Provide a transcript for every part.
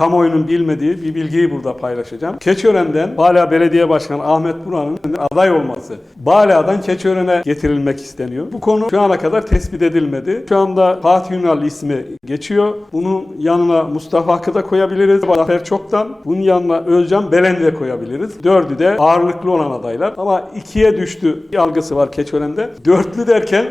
kamuoyunun bilmediği bir bilgiyi burada paylaşacağım. Keçiören'den Bala Belediye Başkanı Ahmet Buran'ın aday olması. Bala'dan Keçiören'e getirilmek isteniyor. Bu konu şu ana kadar tespit edilmedi. Şu anda Fatih Ünal ismi geçiyor. Bunun yanına Mustafa Hakkı da koyabiliriz. Zafer Çoktan. Bunun yanına Özcan Belen de koyabiliriz. Dördü de ağırlıklı olan adaylar. Ama ikiye düştü algısı var Keçören'de. Dörtlü derken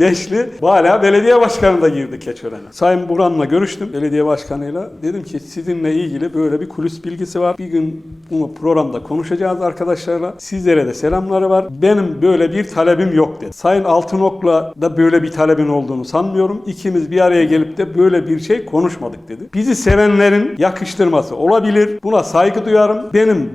beşli Bala Belediye Başkanı da girdi Keçören'e. Sayın Buran'la görüştüm belediye başkanıyla. Dedim ki sizinle ilgili böyle bir kulis bilgisi var. Bir gün bunu programda konuşacağız arkadaşlarla. Sizlere de selamları var. Benim böyle bir talebim yok dedi. Sayın Altınok'la da böyle bir talebin olduğunu sanmıyorum. İkimiz bir araya gelip de böyle bir şey konuşmadık dedi. Bizi sevenlerin yakıştırması olabilir. Buna saygı duyarım. Benim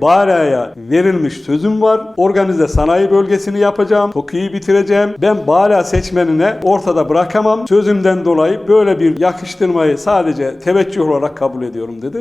Bağla'ya verilmiş sözüm var. Organize sanayi bölgesini yapacağım. TOKİ'yi bitireceğim. Ben Bağla seçmenine ortada bırakamam. Sözümden dolayı böyle bir yakıştırmayı sadece teveccüh olarak kabul ediyorum dedi.